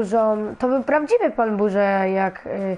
burzą. To był prawdziwy pan burze, jak. Y...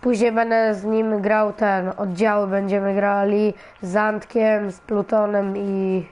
Później będę z nim grał ten. Oddziały będziemy grali z Antkiem, z Plutonem i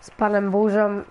z panem burzą.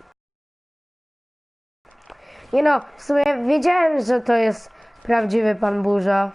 Nie no, w sumie wiedziałem, że to jest prawdziwy pan burza.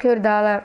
Kurde, ale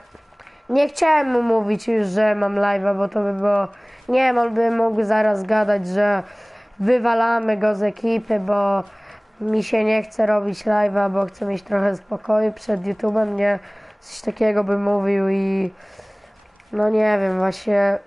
nie chciałem mu mówić już, że mam live'a, bo to by było... Nie wiem, on by mógł zaraz gadać, że wywalamy go z ekipy, bo mi się nie chce robić live'a, bo chcę mieć trochę spokoju przed YouTube'em, nie? Coś takiego by mówił i... No nie wiem, właśnie...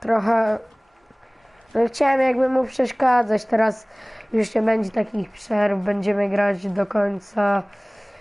Trochę... No chciałem jakby mu przeszkadzać, teraz już nie będzie takich przerw, będziemy grać do końca.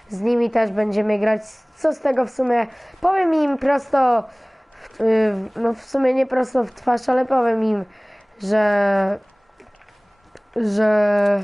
Z nimi też będziemy grać. Co z tego w sumie? Powiem im prosto, y, no w sumie nie prosto w twarz, ale powiem im, że, że,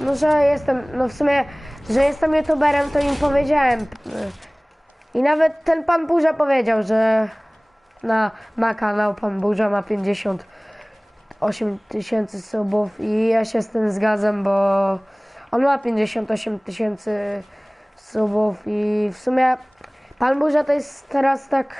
no że jestem, no w sumie, że jestem youtuberem, to im powiedziałem. I nawet ten pan Burza powiedział, że na ma kanał pan Burza ma 58 tysięcy subów i ja się z tym zgadzam, bo on ma 58 tysięcy subów i w sumie Pan Burza to jest teraz tak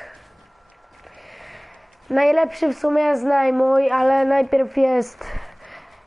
najlepszy w sumie znajmuj, ale najpierw jest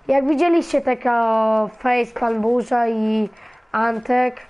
jak widzieliście taka face Pan Burza i Antek,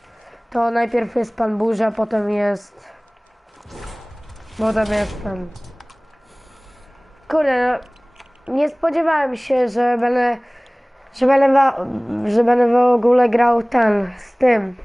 to najpierw jest Pan Burza, potem jest potem jest ten. Kurde no, nie spodziewałem się, że będę że będę, w ogóle grał ten, z tym.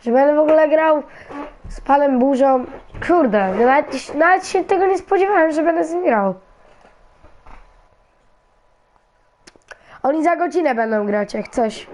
Że będę w ogóle grał z panem burzą. Kurde, nawet, nawet się tego nie spodziewałem, że będę z nim grał. Oni za godzinę będą grać, jak coś.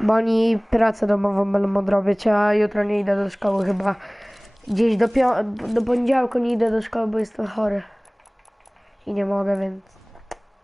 Bo oni pracę domową będą odrobić, a jutro nie idę do szkoły chyba. Gdzieś do, do poniedziałku nie idę do szkoły, bo jestem chory. I nie mogę, więc...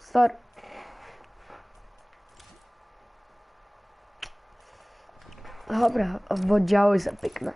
Sorry. Dobra, w oddziały zapyknę.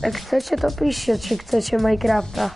Jak chcecie, to piszcie, czy chcecie Minecrafta.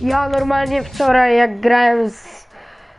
Ja normalnie wczoraj jak grałem z,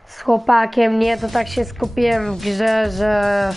z chłopakiem, nie, to tak się skupiłem w grze, że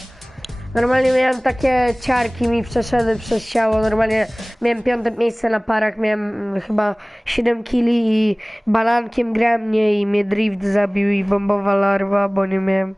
normalnie miałem takie ciarki mi przeszedły przez ciało, normalnie miałem piąte miejsce na parach, miałem chyba 7 kili i balankiem grałem mnie i mnie drift zabił i bombowa larwa, bo nie miałem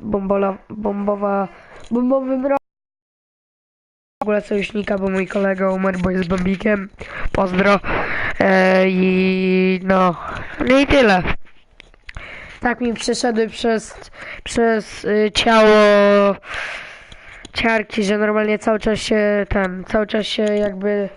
bombola, bombowa, bombowy mrok. Ogóle sojusznika, bo mój kolega umarł, bo jest bombikiem. Pozdro. E, I no, no i tyle. Tak mi przeszedły przez, przez y, ciało ciarki, że normalnie cały czas się ten, cały czas się jakby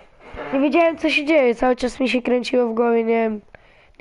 nie wiedziałem co się dzieje, cały czas mi się kręciło w głowie, nie wiem,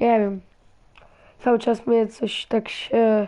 nie wiem. Cały czas mnie coś tak się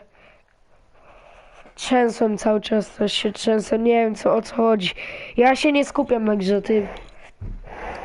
trzęsłem cały czas, coś się trzęsłem, nie wiem co o co chodzi. Ja się nie skupiam na grze, ty.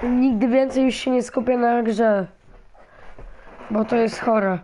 Nigdy więcej już się nie skupię na grze. Bo to jest chore.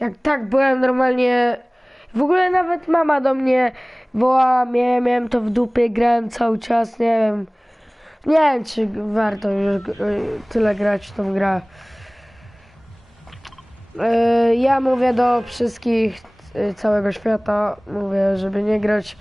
Jak tak byłem normalnie. W ogóle nawet mama do mnie woła, miałem, miałem to w dupie, grałem cały czas, nie wiem. Nie wiem, czy warto już g- tyle grać w tą grę. Yy, Ja mówię do wszystkich całego świata, mówię, żeby nie grać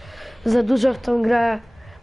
za dużo w tą grę,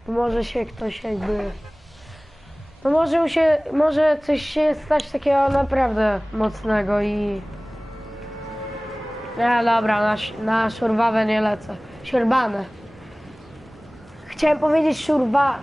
bo może się ktoś jakby no może mu się, może coś się stać takiego naprawdę mocnego i... Nie, dobra, na, na szurwawę nie lecę. Siurbanę. Chciałem powiedzieć szurwa...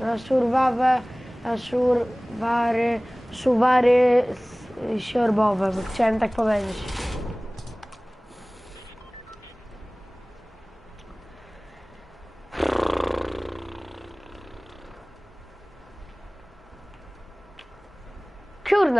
Na szurwawę, na szurwary, szuwary s- siorbowe, bo chciałem tak powiedzieć.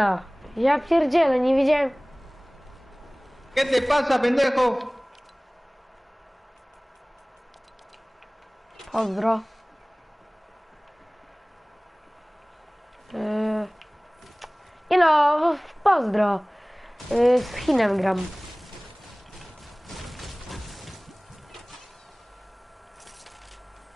Kurna, ja pierdzielę, nie wiedziałem... ¿Qué te pasa, pendejo? Pozdro. Yy... I no, pozdro. Yy, z Chinem gram.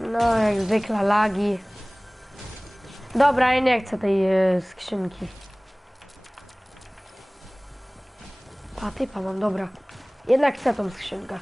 No, jak zwykle lagi. Dobra, ja nie chcę tej yy, skrzynki. Pa, typa mam, dobra. Jednak chcę tą skrzynkę.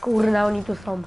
Kurna, oni tu są.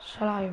Strzelają.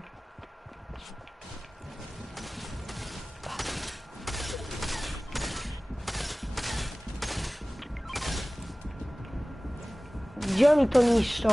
Gdzie oni to niszczą?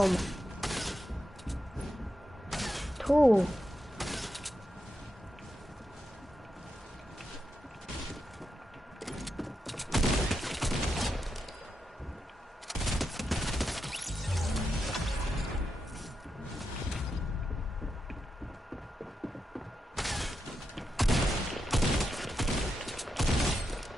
Tu.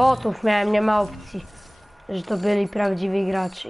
Botów miałem, nie ma opcji, że to byli prawdziwi gracze.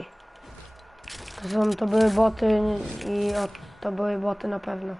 To, są, to były boty i o, to były boty na pewno.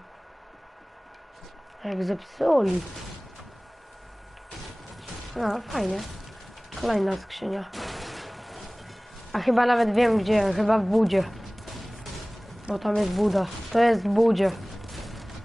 Jak zepsuli. No, fajnie. Kolejna skrzynia. A chyba nawet wiem gdzie, chyba w budzie. Bo tam jest buda. To jest w budzie.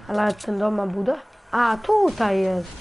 Ale ten dom ma budę? A, tutaj jest.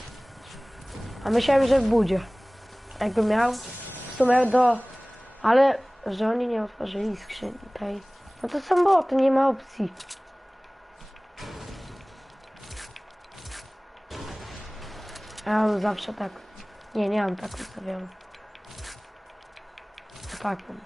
A myślałem, że w budzie. Jakby miał w sumie do... Ale, że oni nie otworzyli skrzyni tej. No to są boty, nie ma opcji. Ja mam zawsze tak. Nie, nie mam tak ustawioną. Tak mam.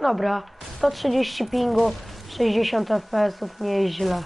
Dobra, 130 pingu, 60 fps-ów, nie jest źle.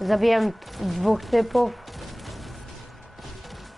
Zabiłem dwóch typów.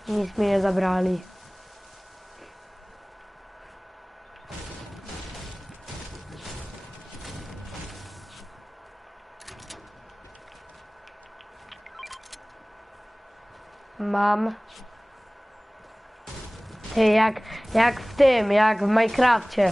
Nic mi nie zabrali. Mam. Ty, jak, jak w tym, jak w Minecrafcie.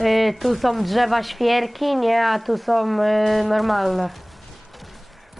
Y, tu są drzewa świerki, nie, a tu są y, normalne.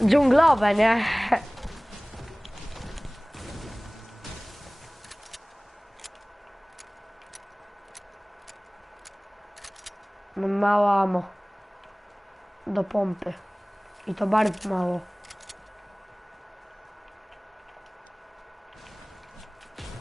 Dżunglowe, nie? Mam mało amo. Do pompy. I to bardzo mało.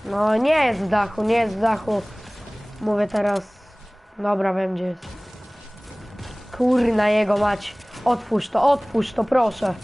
No nie jest w dachu, nie jest w dachu. Mówię teraz. Dobra, wiem gdzie jest. Kurna jego mać. Otwórz to, otwórz to, proszę.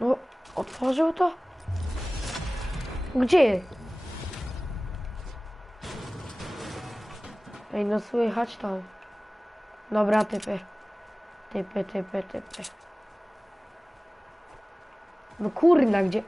No, otworzył to? Gdzie? Ej, no słychać to. Dobra, typy. Typy, typy, typy. No kurna, gdzie?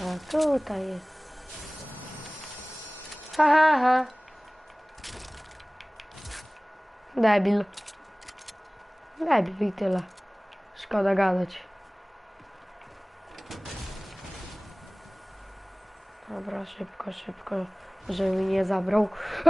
A tutaj jest. Ha, ha, ha. Debil. Debil i tyle. Szkoda gadać. Dobra, szybko, szybko, żeby mi nie zabrał.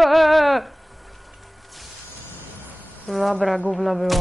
Dobra, gówno było.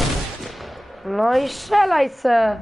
No i strzelaj se.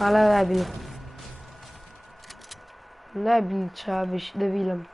Ale debil. Debil, trzeba być debilem.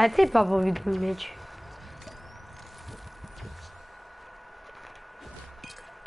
Ale typa powinien mieć.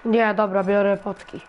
Nie, dobra, biorę potki.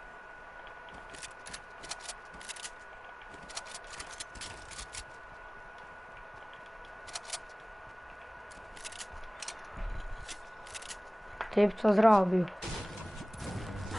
Typ co zrobił?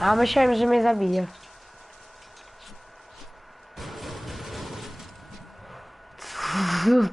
A myślałem, że mnie zabije.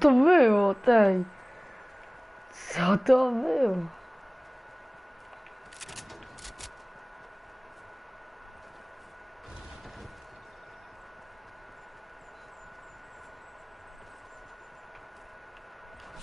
To było, tej? Co to było?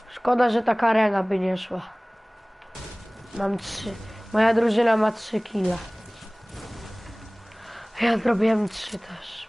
Szkoda, że taka arena by nie szła. Mam trzy. Moja drużyna ma trzy kile. Ja zrobiłem trzy też.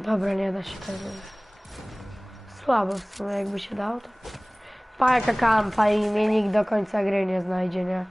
Dobra, nie da się tego. Słabo w sumie, jakby się dało to. Pa jaka kampa i mnie nikt do końca gry nie znajdzie, nie?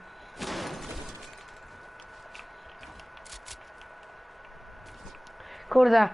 Kurde.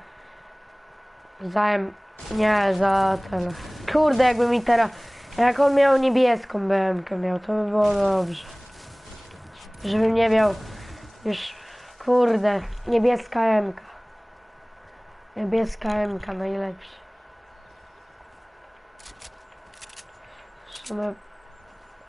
Zajem. Nie, za ten. Kurde, jakby mi teraz. Jak on miał niebieską BMK miał, to by było dobrze. Żebym nie miał już. Kurde, niebieska MK. Niebieska MK najlepsza.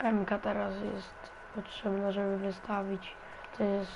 MK teraz jest potrzebna, żeby wystawić. To jest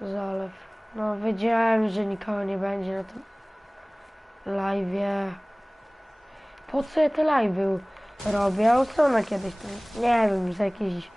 zalew. No wiedziałem, że nikogo nie będzie na tym live'ie. Po co ja te live'y robię? Usunę kiedyś to. Nie wiem, za jakieś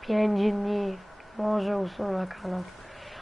5 dni może usunę kanał.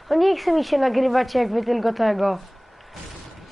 No nie chce mi się nagrywać jak wy tylko tego.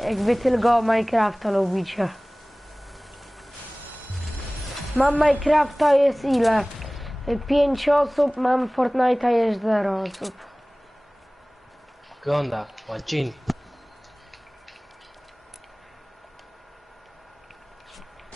Jak wy tylko Minecrafta lubicie. Mam Minecrafta jest ile? 5 osób, mam Fortnite'a jest 0 osób. Wygląda, łacin.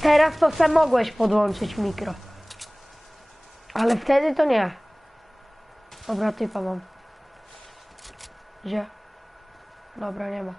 Teraz to se mogłeś podłączyć mikro. Ale wtedy to nie. Dobra, typa mam. Gdzie? Dobra, nie ma.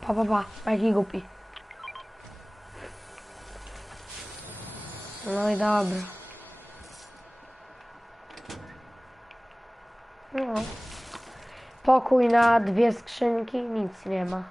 Pa, pa, pa. Jaki głupi. No i dobra. No. Pokój na dwie skrzynki, nic nie ma.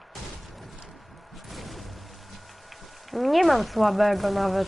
Nie mam słabego nawet.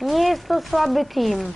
Nie jest to słaby team.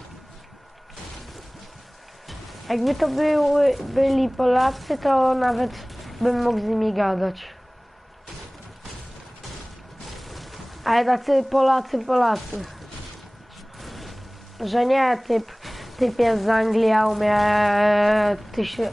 Jakby to były, byli Polacy, to nawet bym mógł z nimi gadać. Ale tacy Polacy, Polacy. Że nie typ, typ jest z Anglii, a umie tyś, y,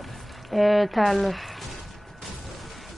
ten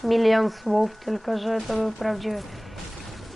milion słów, tylko że to był prawdziwy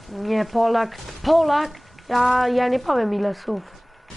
nie Polak, Polak, ja, ja nie powiem ile słów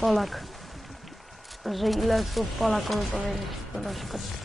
Polak, że ile słów Polak umie powiedzieć, na przykład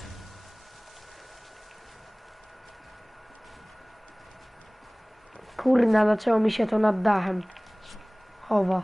Kurna, zaczęło mi się to nad dachem chowa.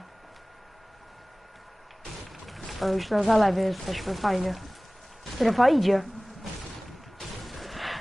A już na zalewie jesteśmy, fajnie. Strefa idzie.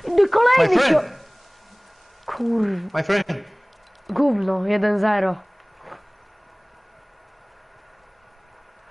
No kolejny się... friend, Kur... my friend. Gówno, 1-0.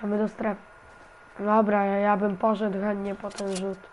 A my do strefy. Dobra, ja, ja bym poszedł chętnie po ten rzut.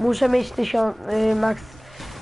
Muszę mieć 1000, y, max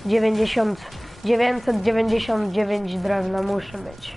90, 999 drewna muszę mieć.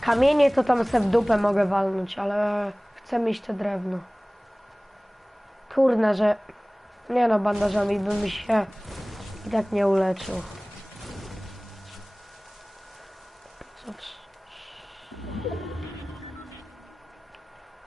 Kamienie to tam se w dupę mogę walnąć, ale chcę mieć te drewno. Kurna, że... Nie no, bandażami bym się i tak nie uleczył.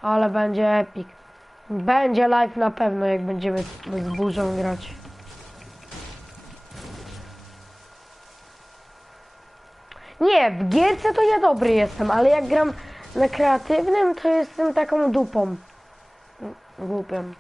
Ale będzie epic. Będzie live na pewno, jak będziemy z burzą grać. Nie, w gierce to ja dobry jestem, ale jak gram na kreatywnym, to jestem taką dupą. Głupią.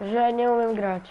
Że nie umiem grać.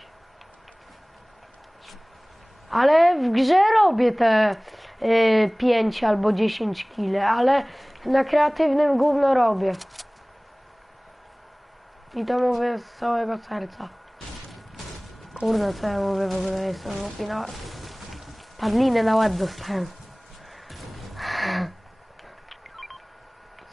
Ale w grze robię te y, 5 albo 10 kile, ale na kreatywnym gówno robię. I to mówię z całego serca. Kurde, co ja mówię w ogóle, jestem głupi. Padlinę na łeb dostałem.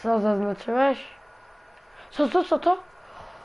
Co zaznaczyłeś? Co, co, co to?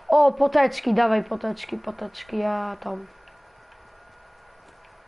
O, poteczki, dawaj poteczki, poteczki, ja tam.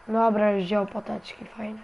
Dobra, już wziął poteczki, fajne.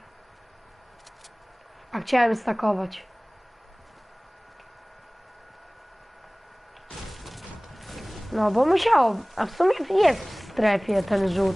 A chciałem stakować. No, bo musiało. A w sumie jest w strefie ten rzut.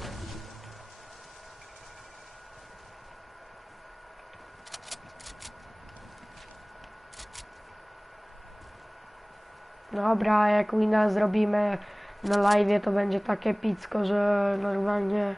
Dobra, jak wina zrobimy na live, to będzie takie epicko, że normalnie...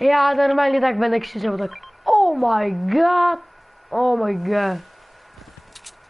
Ja normalnie tak będę krzyczał tak Oh my god! Oh my god!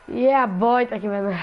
Yeah boy, taki będę.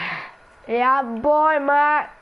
Yeah boy, ma!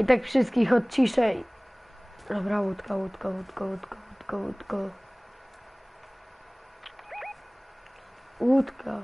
I tak wszystkich odciszę. i- Dobra, łódka, łódka, łódka, łódka, łódka, łódka. Łódka.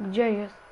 Gdzie jest?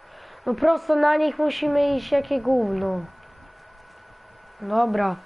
No prosto na nich musimy iść, jakie gówno. Dobra.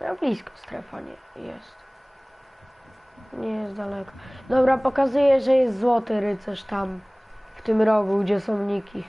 No blisko strefa nie jest. Nie jest daleko. Dobra, pokazuję, że jest złoty rycerz tam. W tym rogu, gdzie są niki.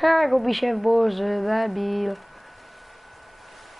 Ha, gubi się w burzy, debil.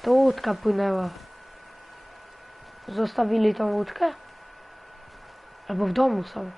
To łódka płynęła. Zostawili tą łódkę? Albo w domu są.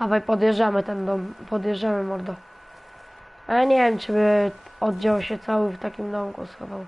Dawaj, podjeżdżamy ten dom. Podjeżdżamy, mordo. A ja nie wiem, czy by oddział się cały w takim domku schował.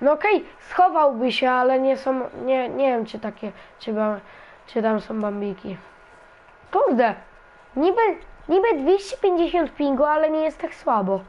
No okej, schowałby się, ale nie są, nie, nie wiem, czy takie, czy, ba, czy tam są bambiki. Kurde, niby, niby 250 pingu, ale nie jest tak słabo.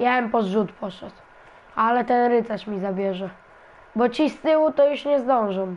Ja bym po zrzut poszedł. Ale ten rycerz mi zabierze. Bo ci z tyłu to już nie zdążą.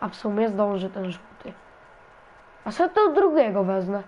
A w sumie zdąży ten żółty. A co to drugiego wezmę?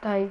Tej.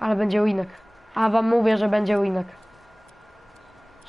Ale będzie winek. A wam mówię, że będzie winek.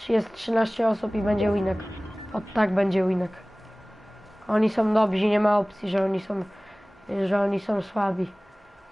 Jest 13 osób i będzie winek. O tak będzie winek. Oni są dobrzy, nie ma opcji, że oni są, że oni są słabi.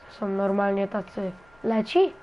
Są normalnie tacy. Leci?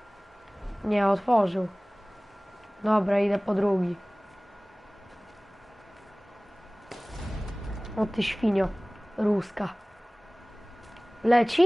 Nie, otworzył. Dobra, idę po drugi. O ty świnio. Ruska. Leci?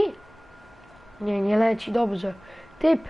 Nie, nie leci, dobrze. Typ.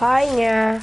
Fajnie.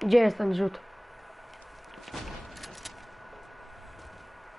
Gdzie jest ten rzut?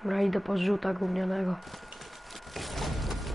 Dobra, idę po rzuta gównianego.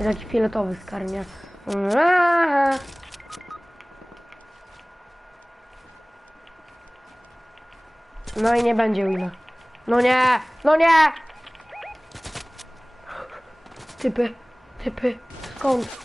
Taki fioletowy skarnia. Aaaa! No i nie będzie wina. No nie! No nie! Typy, typy, skąd?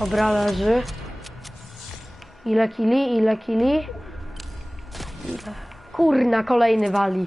Dobra, leży. Ile kili, ile kili? Ile? Kurna, kolejny wali.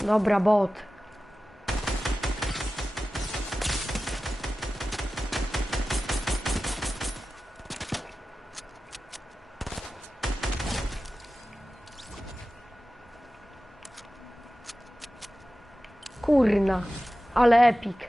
Dobra, bot. Kurna, ale epik.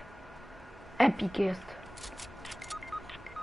Epik jest.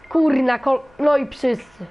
Kurna, kol... no i wszyscy.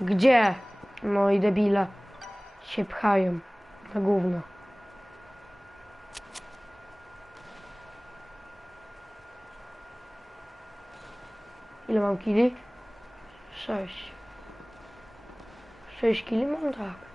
Gdzie? No i debile się pchają na gówno. Ile mam kili? Sześć. Sześć kili mam? Tak.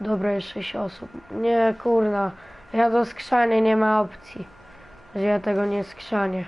Dobra, jest sześć osób. Nie, kurna. Ja do skrzania nie ma opcji. Że ja tego nie skrzanię.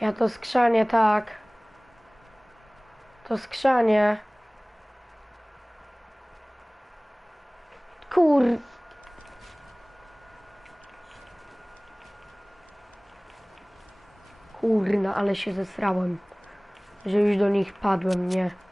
Ja to skrzanie tak. To skrzanie. Kur... Kurna, ale się zesrałem. Że już do nich padłem, nie.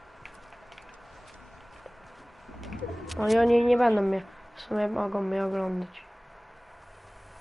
I oni nie będą mnie, w sumie mogą mnie oglądać.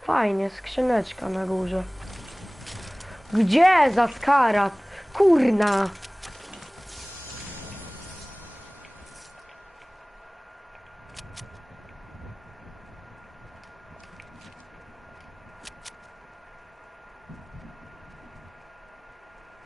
Fajnie, skrzyneczka na górze. Gdzie za skarat? Kurna!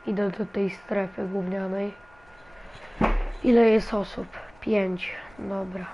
Idę do tej strefy gównianej. Ile jest osób? Pięć. Dobra.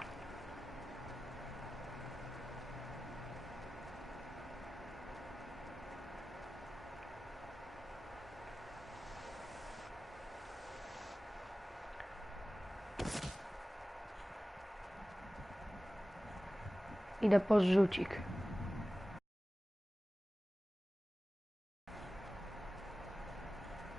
Idę po zrzucik.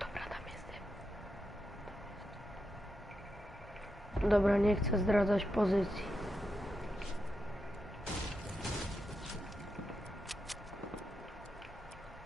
Dobra, tam jestem. Dobra, nie chcę zdradzać pozycji.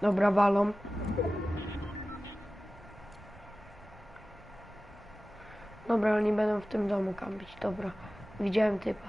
Dobra, walą. Dobra, oni będą w tym domu kampić. Dobra, widziałem typa.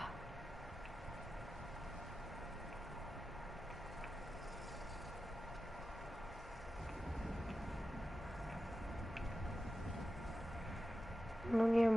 No nie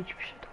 musiało być przy tym.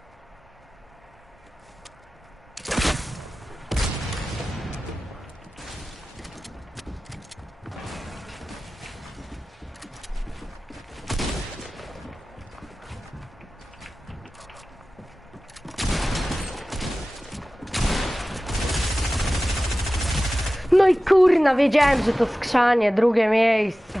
No i kurna, wiedziałem, że to skrzanie, drugie miejsce.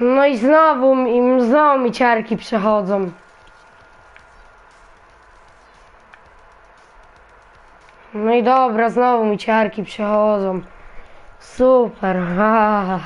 No i znowu mi, znowu mi ciarki przechodzą. No i dobra, znowu mi ciarki przechodzą. Super. Ah.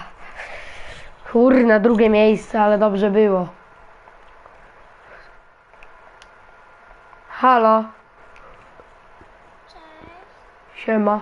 Kurna, drugie miejsce, ale dobrze było. Halo, Cześć, siema.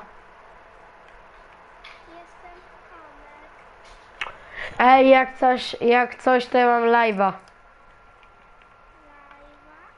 jestem Tomek. Ej, jak coś, jak coś, to ja mam live'a.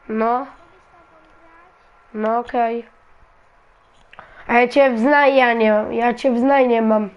No, no okej. A ja cię w znajnie, ja cię w znajnie mam.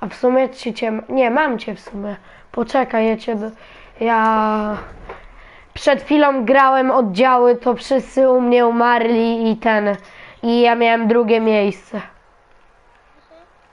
A w sumie czy cię, nie, mam cię w sumie. Poczekaj, ja cię, do- ja przed chwilą grałem oddziały, to wszyscy u mnie umarli i ten, i ja miałem drugie miejsce. Mhm.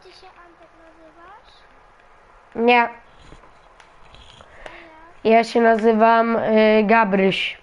Ty się Antek nazywasz? Nie, Ja. się nazywam y, Gabryś.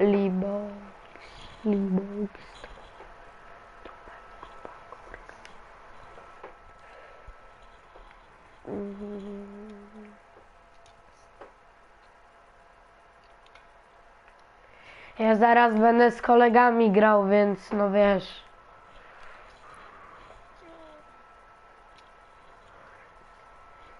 Libox, Libox. Ja zaraz będę z kolegami grał, więc no wiesz.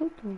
Hmm.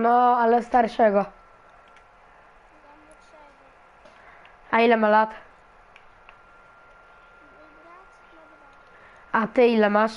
No, ale starszego. A ile ma lat? A ty ile masz?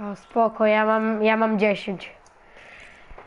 O, spoko, ja mam, ja mam 10.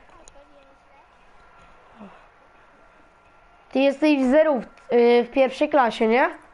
A to nieźle. Ty jesteś w zerów, y, w pierwszej klasie, nie?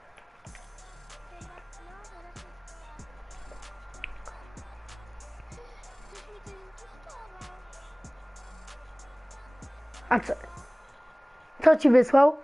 Co ci wysłał?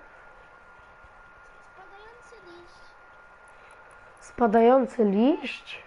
Spadający liść. Spadający liść?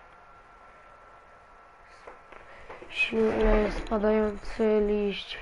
Spadający liść.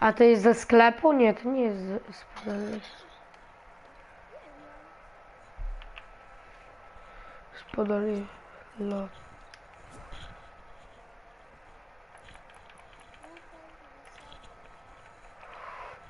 A to jest ze sklepu? Nie, to nie jest ze- spadający. Spadali lot.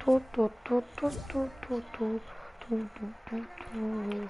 Tu, tu, tu, tu, tu, tu, tu, tu, tu, tu, tu.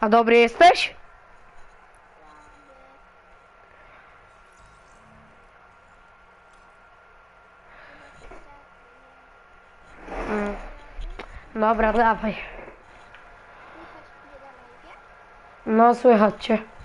A dobry jesteś? Mm. Dobra, dawaj. No, słychać cię.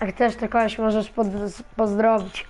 Jak chcesz, to kogoś możesz pod, pozdrowić.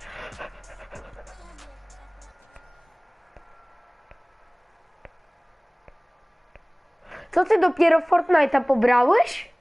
Co ty dopiero Fortnite'a pobrałeś?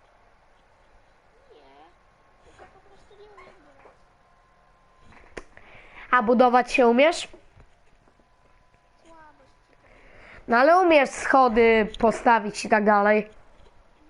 A budować się umiesz? No ale umiesz schody postawić i tak dalej.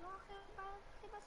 No chyba, chyba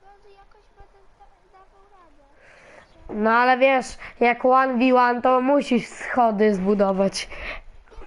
będę jakoś będę da- dawał radę. No ale wiesz, jak 1v1 to musisz schody zbudować. Nie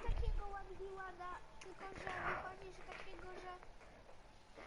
takiego tylko że takiego, że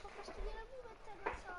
po prostu nie robimy tego, co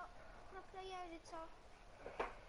proplayerzy, co...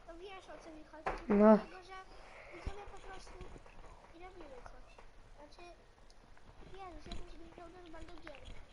No wiesz o co mi chodzi. Tylko No. Takiego, że idziemy po prostu i robimy coś. Znaczy, wiesz, jakbyś grał normalną gierkę.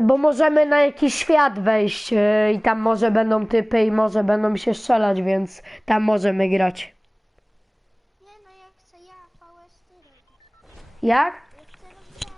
Bo możemy na jakiś świat wejść yy, i tam może będą typy i może będą się strzelać, więc tam możemy grać. Nie no, ja chcę ja VS robić. Jak? Ja chcę rozgrywkę.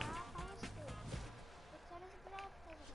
Ja VS rozgrywkę zrobić.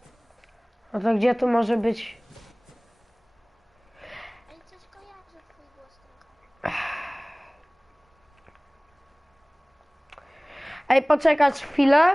No to gdzie tu może być? Ej, coś kojarzy twój głos trochę. Ej, poczekać chwilę.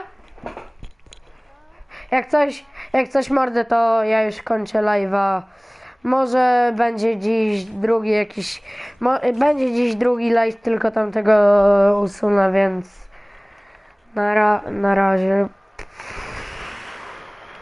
Jak coś, jak coś mordę, to ja już kończę live'a. Może będzie dziś drugi jakiś, mo, będzie dziś drugi live, tylko tamtego usunę, więc na, ra, na razie.